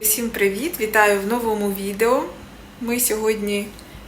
Всім привіт! Вітаю в новому відео. Ми сьогодні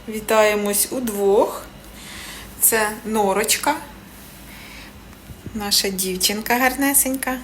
вітаємось удвох. Це Норочка, наша дівчинка гарнесенька.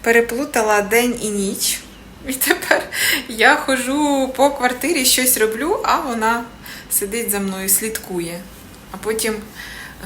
Переплутала день і ніч. І тепер я ходжу по квартирі, щось роблю, а вона сидить за мною, слідкує, а потім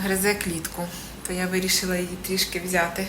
гризе клітку. То я вирішила її трішки взяти,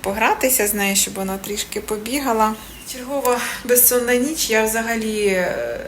погратися з нею, щоб вона трішки побігала. Чергова безсонна ніч. Я взагалі е,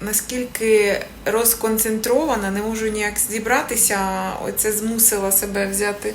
наскільки розконцентрована, не можу ніяк зібратися. Оце змусила себе взяти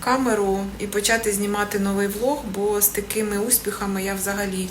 камеру і почати знімати новий влог, бо з такими успіхами я взагалі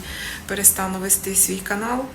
перестану вести свій канал.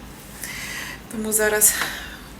Тому зараз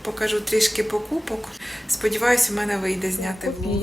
покажу трішки покупок. Сподіваюсь, у мене вийде зняти влог.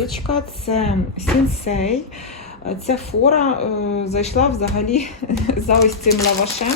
Це сінсей. Ця фора е, зайшла взагалі за ось цим лавашем.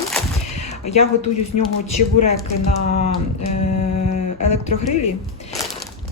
Я готую з нього чебуреки на е, електрогрилі.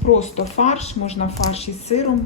Просто фарш, можна фарш із сиром.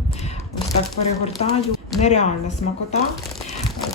Ось так перегортаю. Нереальна смакота.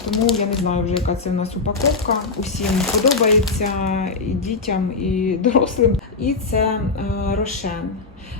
Тому я не знаю вже, яка це у нас упаковка. Усім подобається і дітям, і дорослим. І це е, рошен.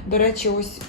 До речі, ось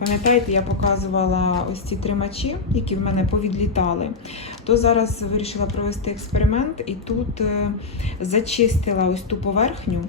Пам'ятаєте, я показувала ось ці тримачі, які в мене повідлітали. То зараз вирішила провести експеримент і тут е, зачистила ось ту поверхню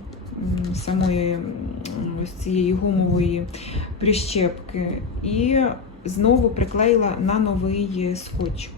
самої ось цієї гумової прищепки і знову приклеїла на новий скотч.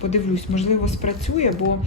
Подивлюсь, можливо, спрацює, бо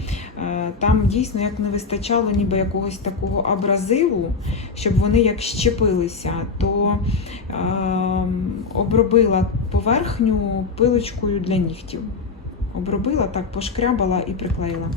е, там дійсно як не вистачало ніби якогось такого абразиву, щоб вони як щепилися, то е, обробила поверхню пилочкою для нігтів. Обробила, так пошкрябала і приклеїла.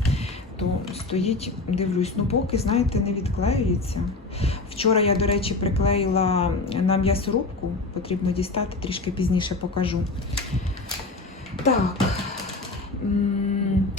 То стоїть, дивлюсь, ну поки, знаєте, не відклеюється. Вчора я, до речі, приклеїла на м'ясорубку, потрібно дістати, трішки пізніше покажу. Так,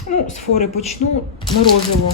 ну, з фори почну. Морозиво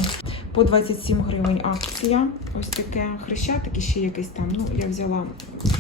по 27 гривень акція. Ось таке хрещатик і ще якесь там. Ну, я взяла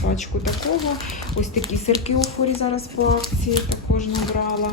пачку такого. Ось такі сирки у форі зараз по акції також набрала.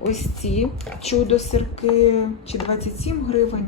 Ось ці чудо-сирки чи 27 гривень.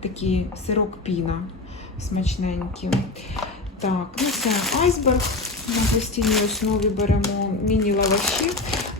Такі сирок піна смачненькі. Так, ну це айсберг. На постійній основі беремо міні-лаваші.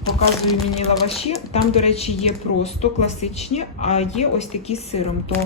Показую міні-лаваші. Там, до речі, є просто класичні, а є ось такі з сиром. То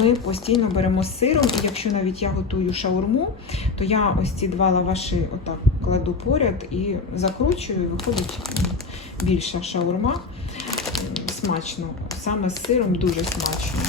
ми постійно беремо з сиром, і якщо навіть я готую шаурму, то я ось ці два лаваші отак кладу поряд і закручую, і виходить більша шаурма. Смачно. Саме з сиром дуже смачно.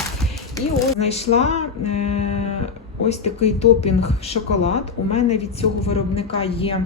І ось знайшла е, ось такий топінг шоколад. У мене від цього виробника є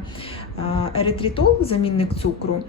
е, еритритол, замінник цукру.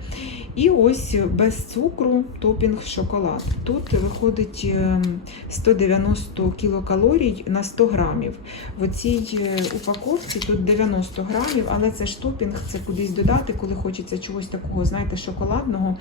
І ось без цукру топінг шоколад. Тут виходить е, 190 кілокалорій на 100 грамів. В цій упаковці тут 90 грамів, але це ж топінг, це кудись додати, коли хочеться чогось такого, знаєте, шоколадного.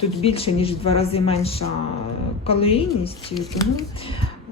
Тут більше, ніж в два рази менша калорійність, тому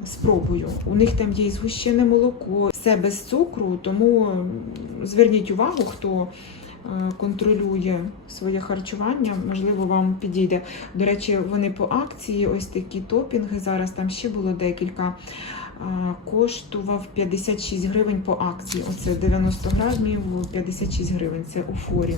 спробую. У них там є згущене молоко, все без цукру, тому зверніть увагу, хто е, контролює своє харчування, можливо, вам підійде. До речі, вони по акції, ось такі топінги. Зараз там ще було декілька. Коштував 56 гривень по акції. Оце 90 грамів, 56 гривень. Це у форі.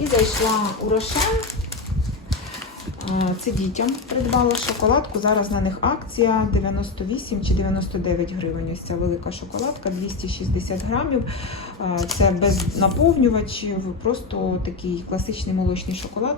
І зайшла у Рошен. Це дітям придбала шоколадку. Зараз на них акція 98 чи 99 гривень. Ось ця велика шоколадка, 260 грамів. Це без наповнювачів, просто такий класичний молочний шоколад,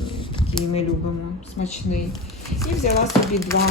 м, який ми любимо, смачний. І взяла собі два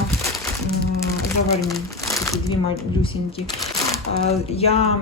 заварні, такі дві малюсінькі. Я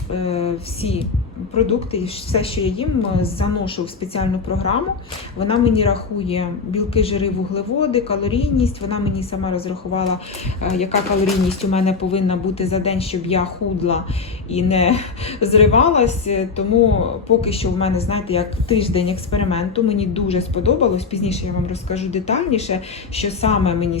е, всі продукти, все, що я їм, е, заношу в спеціальну програму. Вона мені рахує білки, жири, вуглеводи, калорійність. Вона мені сама розрахувала, е, яка калорійність у мене повинна бути за день, щоб я худла і не зривалась. Тому поки що в мене, знаєте, як тиждень експерименту. Мені дуже сподобалось. Пізніше я вам розкажу детальніше, що саме мені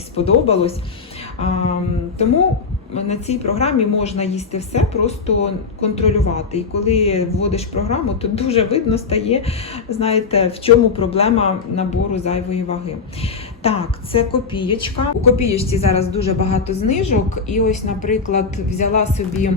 сподобалось. Тому на цій програмі можна їсти все, просто контролювати. І коли вводиш програму, то дуже видно стає, знаєте, в чому проблема набору зайвої ваги. Так, це копієчка. У копієчці зараз дуже багато знижок. І ось, наприклад, взяла собі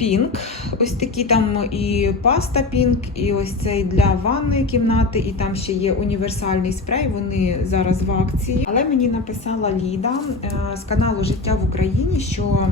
пінк. Ось такі там і паста пінк, і ось цей для ванної кімнати, і там ще є універсальний спрей. Вони зараз в акції. Але мені написала Ліда е, з каналу Життя в Україні, що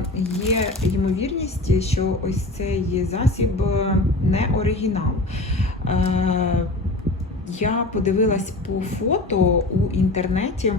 є ймовірність, що ось цей засіб не оригінал. Е, Я подивилась по фото у інтернеті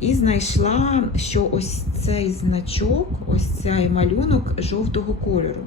і знайшла, що ось цей значок, ось цей малюнок жовтого кольору.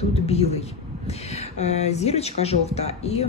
Тут білий. Е, Зірочка жовта і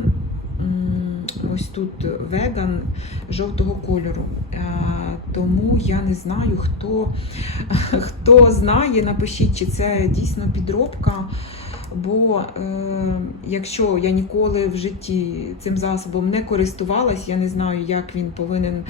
ось тут веган жовтого кольору. Е, Тому я не знаю, хто, хто знає, напишіть, чи це дійсно підробка. Бо е, якщо я ніколи в житті цим засобом не користувалась, я не знаю, як він повинен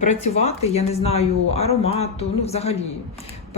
працювати, я не знаю аромату, ну взагалі.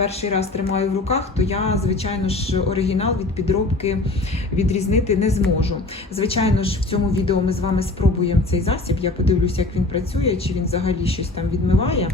Перший раз тримаю в руках, то я, звичайно ж, оригінал від підробки відрізнити не зможу. Звичайно ж, в цьому відео ми з вами спробуємо цей засіб. Я подивлюся, як він працює, чи він взагалі щось там відмиває,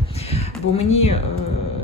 бо мені е,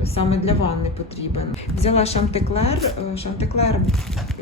саме для ванни потрібен. Взяла шантеклер. Е, Шантеклер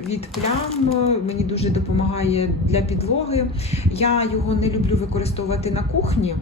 від плям мені дуже допомагає для підлоги. Я його не люблю використовувати на кухні,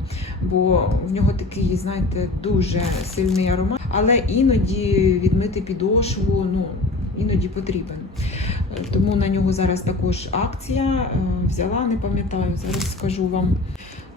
бо в нього такий, знаєте, дуже сильний аромат, але іноді відмити підошву, ну. Іноді потрібен. Е, Тому на нього зараз також акція. Е, Взяла, не пам'ятаю, зараз скажу вам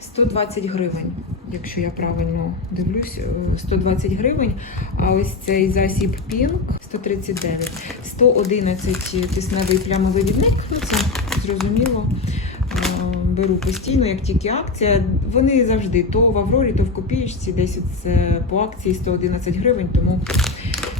120 гривень, якщо я правильно дивлюсь, е, 120 гривень. А ось цей засіб Pink 139, 111 тисневий плямовий відник. Ну це зрозуміло. Е, Беру постійно, як тільки акція. Вони завжди то в Аврорі, то в копієчці, десь це по акції 111 гривень, тому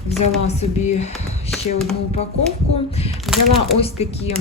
взяла собі ще одну упаковку. Взяла ось такий е,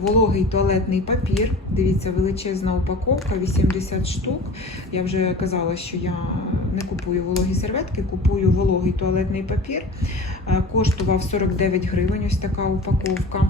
вологий туалетний папір. Дивіться, величезна упаковка, 80 штук. Я вже казала, що я не купую вологі серветки, купую вологий туалетний папір. Е, коштував 49 гривень, ось така упаковка.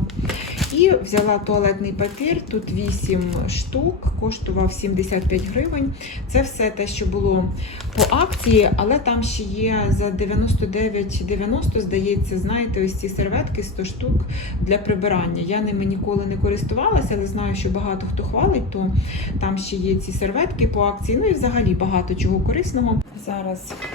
І взяла туалетний папір, тут 8 штук, коштував 75 гривень. Це все те, що було по акції, але там ще є за 99,90, здається, знаєте, ось ці серветки 100 штук для прибирання. Я ними ніколи не користувалася, але знаю, що багато хто хвалить, то там ще є ці серветки по акції. Ну і взагалі багато чого корисного. Зараз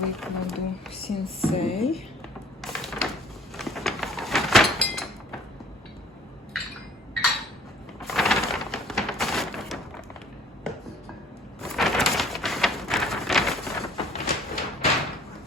викладу сінсей.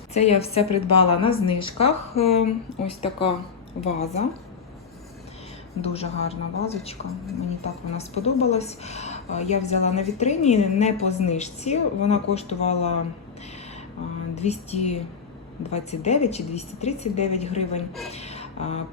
Це я все придбала на знижках. Е, Ось така ваза. Дуже гарна вазочка. Мені так вона сподобалась. Е, Я взяла на вітрині не по знижці. Вона коштувала е, 229 чи 239 гривень. Е,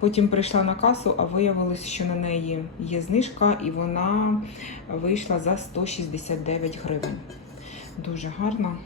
Потім прийшла на касу, а виявилось, що на неї є знижка, і вона вийшла за 169 гривень. Дуже гарна.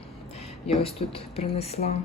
Я ось тут принесла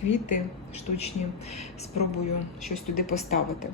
квіти штучні, спробую щось туди поставити.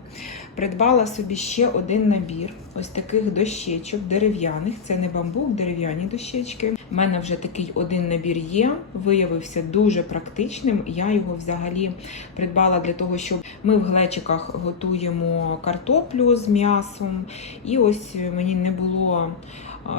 Придбала собі ще один набір ось таких дощечок дерев'яних. Це не бамбук, дерев'яні дощечки. У мене вже такий один набір є. Виявився дуже практичним. Я його взагалі придбала для того, щоб ми в глечиках готуємо картоплю з м'ясом. І ось мені не було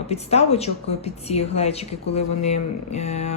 підставочок під ці глечики, коли вони е,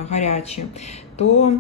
гарячі, то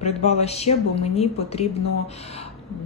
придбала ще, бо мені потрібно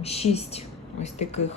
6 ось таких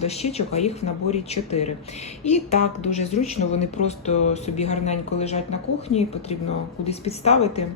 дощечок, а їх в наборі 4. І так дуже зручно, вони просто собі гарненько лежать на кухні, потрібно кудись підставити,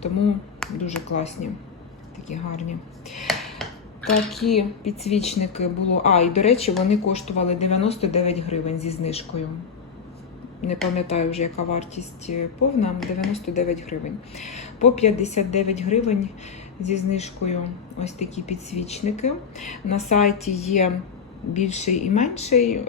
тому дуже класні, такі гарні. Такі підсвічники було. А, і до речі, вони коштували 99 гривень зі знижкою. Не пам'ятаю вже, яка вартість е, повна, 99 гривень. По 59 гривень зі знижкою ось такі підсвічники. На сайті є більший і менший. Е,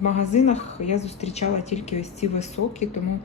В магазинах я зустрічала тільки ось ці високі, тому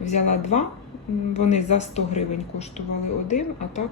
взяла два. Вони за 100 гривень коштували один, а так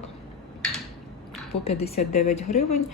по 59 гривень.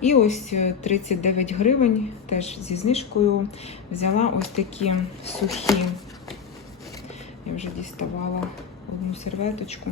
І ось е, 39 гривень теж зі знижкою взяла ось такі сухі. Я вже діставала одну серветочку.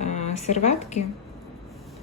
Е, Серветки,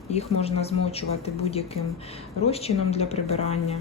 їх можна змочувати будь-яким розчином для прибирання.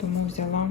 Тому взяла.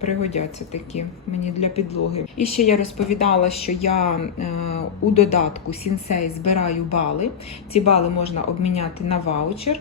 Пригодяться такі мені для підлоги. І ще я розповідала, що я е, у додатку Сінсей збираю бали. Ці бали можна обміняти на ваучер,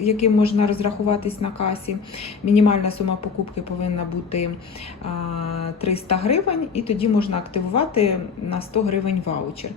яким можна розрахуватись на касі. Мінімальна сума покупки повинна бути 300 гривень, і тоді можна активувати на 100 гривень ваучер.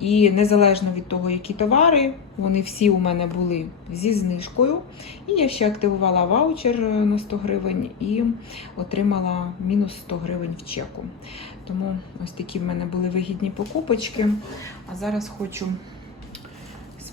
І незалежно від того, які товари, вони всі у мене були зі знижкою. І я ще активувала ваучер е, на 100 гривень і отримала мінус 100 гривень в чеку. Тому ось такі в мене були вигідні покупочки. А зараз хочу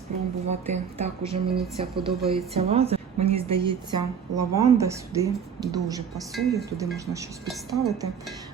спробувати. Так, уже мені ця подобається ваза. Мені здається, лаванда сюди дуже пасує, туди можна щось підставити.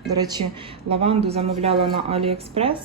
До речі, лаванду замовляла на AliExpress.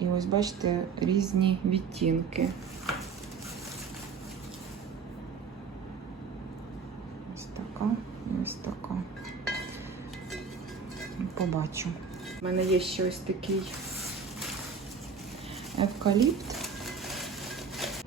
І ось бачите різні відтінки. Ось така і ось така. Побачу. У мене є ще ось такий евкаліпт.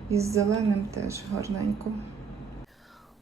Із зеленим теж гарненько.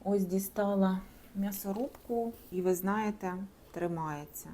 Ось дістала м'ясорубку, і ви знаєте, тримається.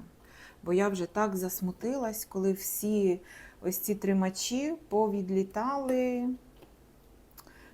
Бо я вже так засмутилась, коли всі ось ці тримачі повідлітали,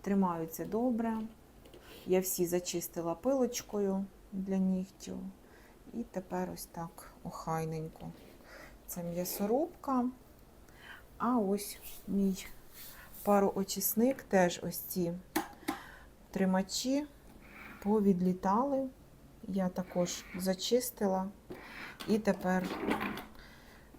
тримаються добре. Я всі зачистила пилочкою для нігтів. І тепер ось так охайненько. Це м'ясорубка. А ось мій пароочисник, теж ось ці тримачі повідлітали. Я також зачистила. І тепер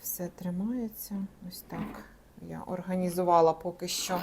все тримається. Ось так. Я організувала поки що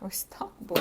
ось так, бо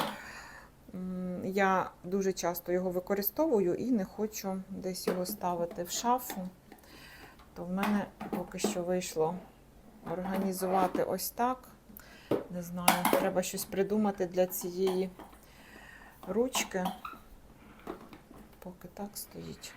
я дуже часто його використовую і не хочу десь його ставити в шафу. То в мене поки що вийшло організувати ось так. Не знаю, треба щось придумати для цієї ручки. Поки так стоїть.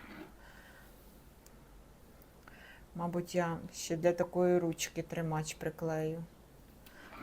Мабуть, я ще для такої ручки тримач приклею.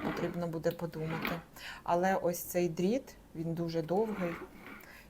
Потрібно буде подумати. Але ось цей дріт, він дуже довгий.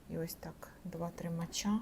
І ось так два тримача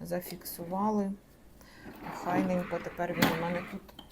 зафіксували. Хайненько, тепер він у мене тут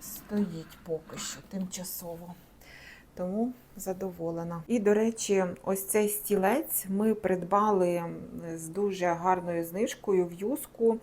стоїть поки що тимчасово. Тому задоволена. І, до речі, ось цей стілець ми придбали з дуже гарною знижкою в юску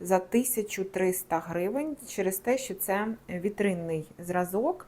за 1300 гривень через те, що це вітринний зразок.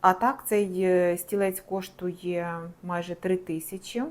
А- так цей е, стілець коштує майже 3 тисячі.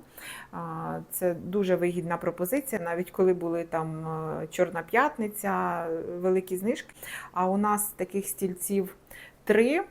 Це дуже вигідна пропозиція, навіть коли були там е, Чорна п'ятниця, е, великі знижки. А у нас таких стільців три.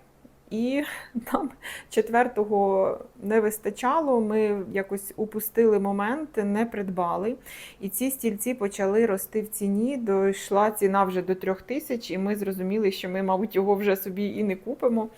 І нам четвертого не вистачало. Ми якось упустили момент, не придбали. І ці стільці почали рости в ціні. Дійшла ціна вже до трьох тисяч, і ми зрозуміли, що ми, мабуть, його вже собі і не купимо.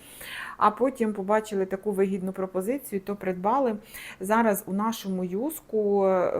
А потім побачили таку вигідну пропозицію, то придбали. Зараз у нашому юску е,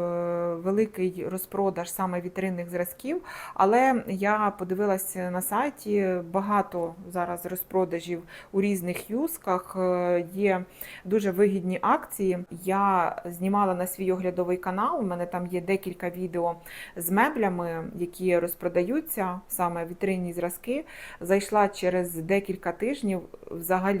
великий розпродаж саме вітринних зразків. Але я подивилася на сайті багато зараз розпродажів у різних юсках. Е, Є дуже вигідні акції. Я знімала на свій оглядовий канал. У мене там є декілька відео з меблями, які розпродаються саме вітринні зразки. Зайшла через декілька тижнів взагалі.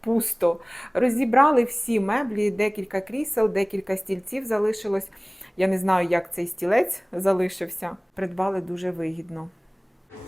Пусто розібрали всі меблі, декілька крісел, декілька стільців залишилось. Я не знаю, як цей стілець залишився. Придбали дуже вигідно.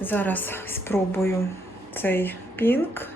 Зараз спробую цей пінк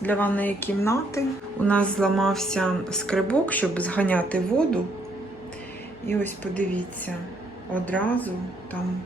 для ванної кімнати. У нас зламався скрибок, щоб зганяти воду. І ось подивіться, одразу там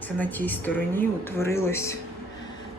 це на тій стороні утворилось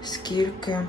скільки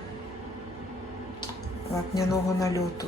вапняного нальоту.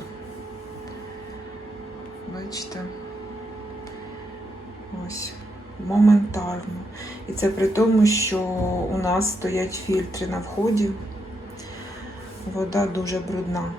Бачите? Ось. Моментально. І це при тому, що у нас стоять фільтри на вході. Вода дуже брудна.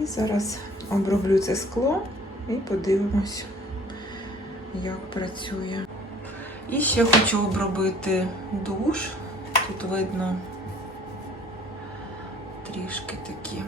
І зараз оброблю це скло і подивимось, як працює. І ще хочу обробити душ. Тут видно трішки такі,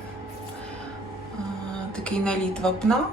такий наліт вапна.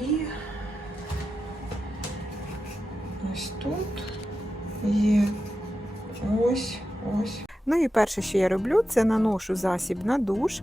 І ось тут є ось, ось. Ну і перше, що я роблю, це наношу засіб на душ.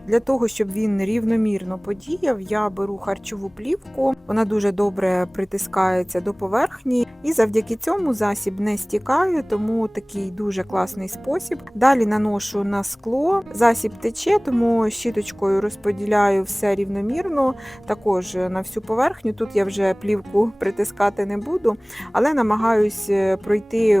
Для того, щоб він рівномірно подіяв, я беру харчову плівку, вона дуже добре притискається до поверхні, і завдяки цьому засіб не стікає, тому такий дуже класний спосіб. Далі наношу на скло, засіб тече, тому щіточкою розподіляю все рівномірно, також на всю поверхню. Тут я вже плівку притискати не буду, але намагаюсь е, пройти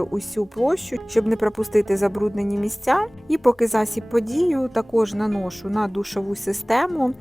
усю площу, щоб не пропустити забруднені місця. І поки засіб подію, також наношу на душову систему.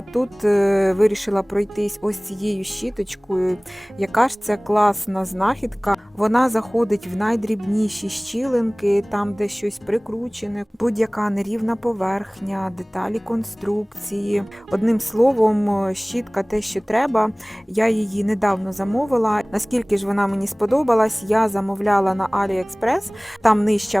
Тут е, вирішила пройтись ось цією щіточкою. Яка ж це класна знахідка. Вона заходить в найдрібніші щілинки, там, де щось прикручене, будь-яка нерівна поверхня, деталі конструкції. Одним словом, щітка те, що треба. Я її недавно замовила. Наскільки ж вона мені сподобалась, я замовляла на AliExpress. Там нижча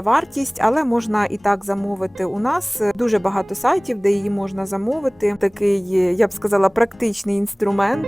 вартість, але можна і так замовити. У нас дуже багато сайтів, де її можна замовити. Такий, я б сказала, практичний інструмент.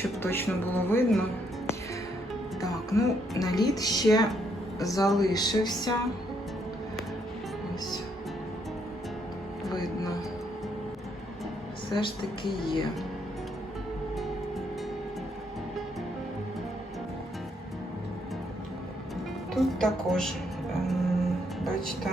Щоб точно було видно. Так, ну, наліт ще залишився. Ось, видно. Все ж таки є. Тут також, ем, бачите,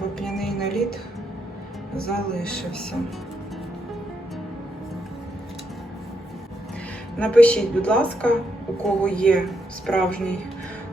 вапняний наліт залишився. Напишіть, будь ласка, у кого є справжній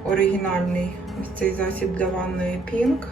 оригінальний ось цей засіб для ванної Pink,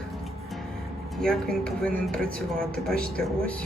як він повинен працювати. Бачите, ось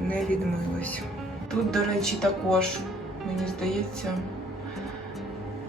не відмилось. Тут, до речі, також, мені здається,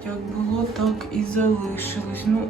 як було, так і залишилось. Ну,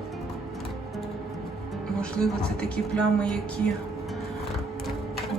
можливо, це такі плями, які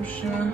вже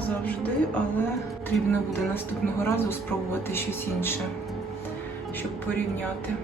назавжди, але потрібно буде наступного разу спробувати щось інше, щоб порівняти.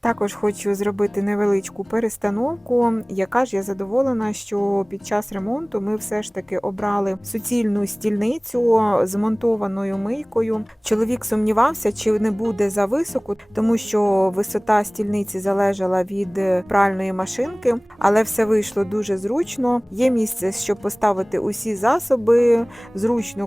Також хочу зробити невеличку перестановку, яка ж я задоволена, що під час ремонту ми все ж таки обрали суцільну стільницю з монтованою мийкою. Чоловік сумнівався, чи не буде за високо, тому що висота стільниці залежала від пральної машинки, але все вийшло дуже зручно. Є місце, щоб поставити усі засоби, зручно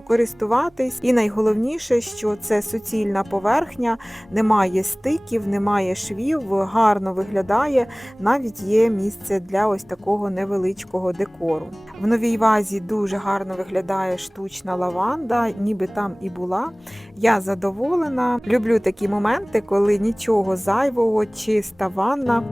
користуватись. І найголовніше, що це суцільна поверхня, немає стиків, немає швів, гарно виглядає. Навіть є місце для ось такого невеличкого декору. В новій вазі дуже гарно виглядає штучна лаванда, ніби там і була. Я задоволена. Люблю такі моменти, коли нічого зайвого, чиста ванна.